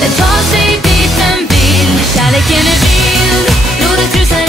Den tar sig dit den vill. Kärleken är vild, blodet rusar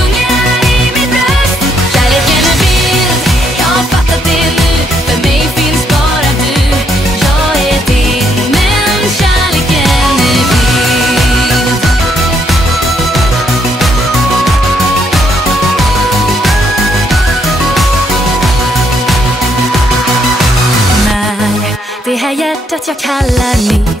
your color me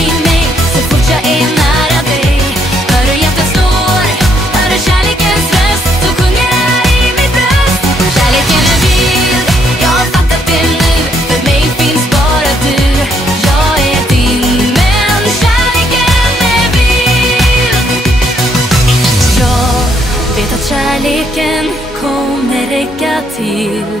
Kärleken kommer räcka till.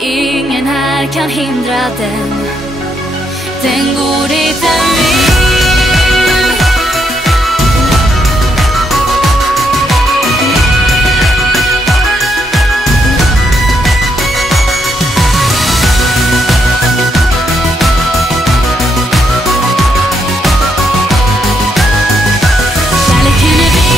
Ingen här kan hindra den. Den går dit den vill